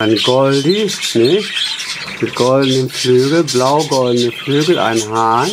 Ein Goldi, ne? Mit goldenen Flügel, blau-goldene Flügel, ein Hahn.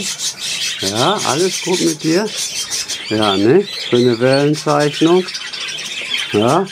Ja, alles gut mit dir? Ja, ne? Schöne Wellenzeichnung. Ja.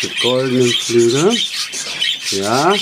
Mit goldenen Flügeln. Ja.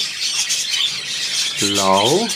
Blau.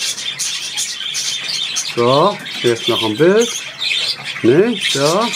So, hier ist noch ein Bild. Ne? So.